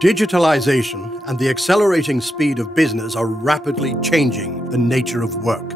Digitalization and the accelerating speed of business are rapidly changing the nature of work.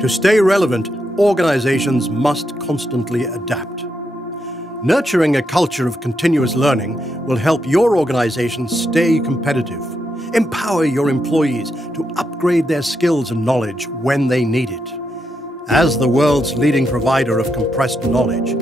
To stay relevant, organizations must constantly adapt. Nurturing a culture of continuous learning will help your organization stay competitive. Empower your employees to upgrade their skills and knowledge when they need it. As the world's leading provider of compressed knowledge,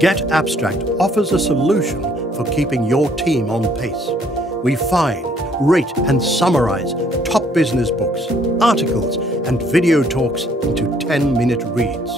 getAbstract offers a solution for keeping your team on pace. We find, rate, and summarize top business books, articles, and video talks into 10 minute reads.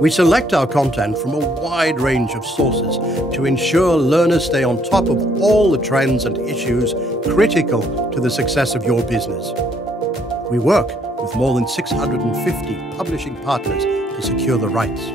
We select our content from a wide range of sources to ensure learners stay on top of all the trends and issues critical to the success of your business. We work with more than 650 publishing partners to secure the rights.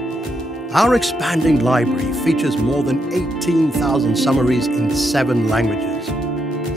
Our expanding library features more than 18,000 summaries in seven languages.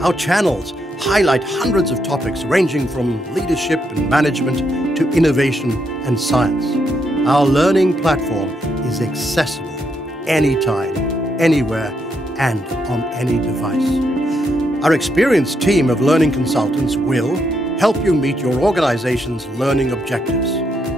Our channels highlight hundreds of topics ranging from leadership and management to innovation and science. Our learning platform is accessible anytime, anywhere, and on any device. Our experienced team of learning consultants will help you meet your organization's learning objectives.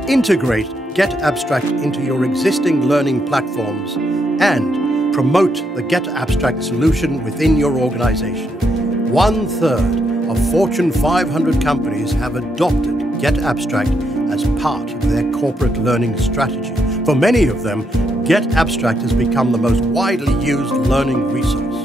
Integrate getAbstract into your existing learning platforms and promote the getAbstract solution within your organization. One third of Fortune 500 companies have adopted getAbstract as part of their corporate learning strategy. For many of them, getAbstract has become the most widely used learning resource.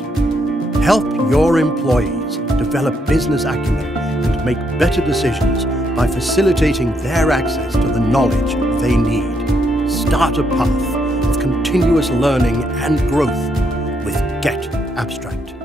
Help your employees develop business acumen and make better decisions by facilitating their access to the knowledge they need. Start a path of continuous learning and growth with Get Abstract.